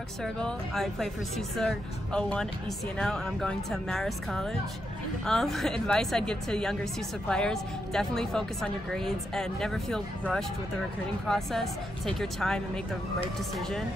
Brooke Cergol. I play for SUSA 01 ECNL and I'm going to Marist College. Um, advice I'd give to younger SUSA players, definitely focus on your grades and never feel rushed with the recruiting process. Take your time and make the right decision.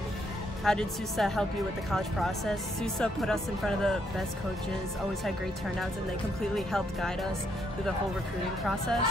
How did SUSA help you with the college process? SUSA put us in front of the best coaches, always had great turnouts, and they completely helped guide us through the whole recruiting process.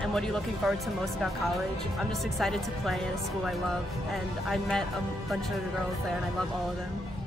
And what are you looking forward to most about college? I'm just excited to play at a school I love, and I met a bunch of girls there, and I love all of them.